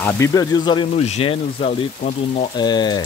A Bíblia diz ali no Gênesis ali quando é,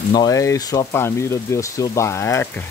Noé e sua família desceu da arca,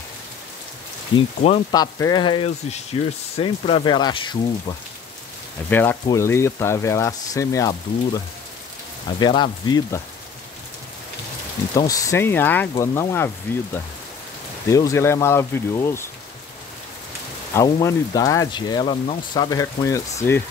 que enquanto a terra existir, sempre haverá chuva, haverá colheita, haverá semeadura, haverá vida. Então, sem água não há vida. Deus ele é maravilhoso. A humanidade ela não sabe reconhecer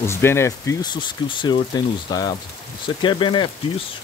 os benefícios que o Senhor tem nos dado. Isso aqui é benefício.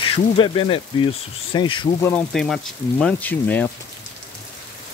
Chuva é benefício. Sem chuva não tem mantimento.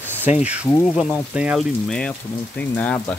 Sem chuva não tem alimento, não tem nada.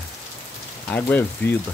Água é vida.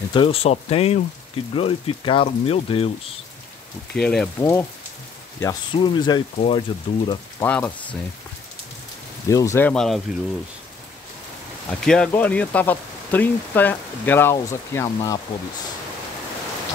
Então eu só tenho que glorificar o meu Deus, porque Ele é bom e a sua misericórdia dura para sempre. Deus é maravilhoso. Aqui agora estava 30 graus aqui em Anápolis.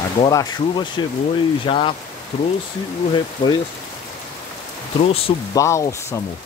Agora a chuva chegou e já trouxe o refresco, trouxe o bálsamo.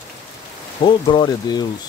Oh glória a Deus!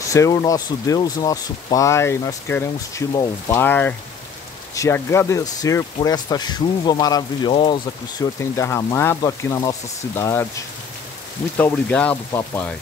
Senhor nosso Deus e nosso Pai, nós queremos te louvar, te agradecer por esta chuva maravilhosa que o Senhor tem derramado aqui na nossa cidade. Muito obrigado, papai.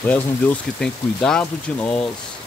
Tu és um Deus que tem cuidado de nós.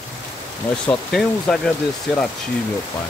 Nós só temos a agradecer a Ti, meu Pai.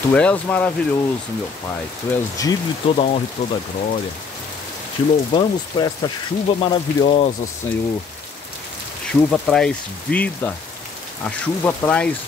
Tu és maravilhoso, meu Pai. Tu és digno de toda honra e toda glória. Te louvamos por esta chuva maravilhosa, Senhor. Chuva traz vida, a chuva traz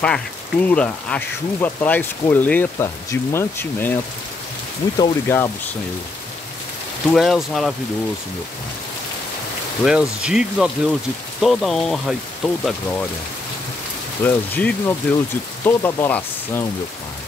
fartura, a chuva traz colheita de mantimento. Muito obrigado, Senhor. Tu és maravilhoso, meu Pai. Tu és digno, ó Deus, de toda honra e toda glória. Tu és digno, Deus, de toda adoração, meu Pai.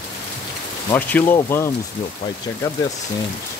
Nós te louvamos, meu Pai, te agradecemos.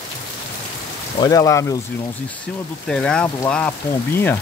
Olha lá, meus irmãos, em cima do telhado lá, a pombinha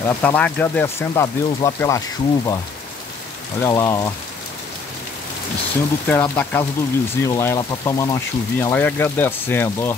ela tá lá agradecendo a Deus lá pela chuva. Olha lá, ó. Em cima do telhado da casa do vizinho lá, ela tá tomando uma chuvinha lá e agradecendo, ó.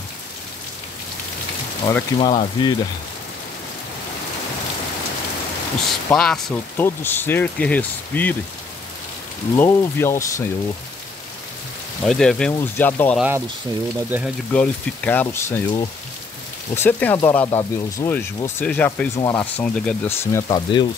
Olha que maravilha. Os pássaros, todo ser que respire, louve ao Senhor. Nós devemos de adorar o Senhor, nós devemos de glorificar o Senhor. Você tem adorado a Deus hoje? Você já fez uma oração de agradecimento a Deus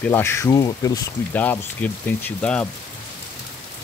pela chuva, pelos cuidados que Ele tem te dado?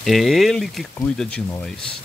É Ele que cuida de nós,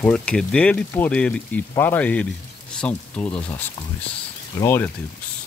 porque dele, por Ele e para Ele são todas as coisas. Glória a Deus.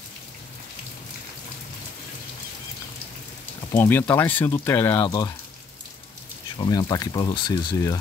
Pombinha está lá em cima do telhado, ó. Deixa eu aumentar aqui para vocês verem.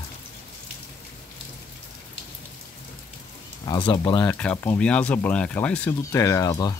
Asa branca, a pombinha asa branca, lá em cima do telhado, ó.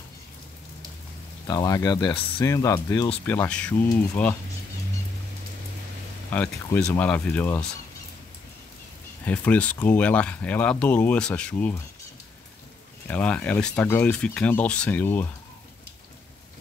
Tá lá agradecendo a Deus pela chuva, ó. Olha que coisa maravilhosa. Refrescou, ela, ela adorou essa chuva. Ela, ela está glorificando ao Senhor.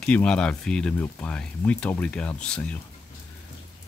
Que maravilha, meu Pai. Muito obrigado, Senhor.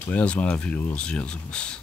Tu és maravilhoso, Jesus.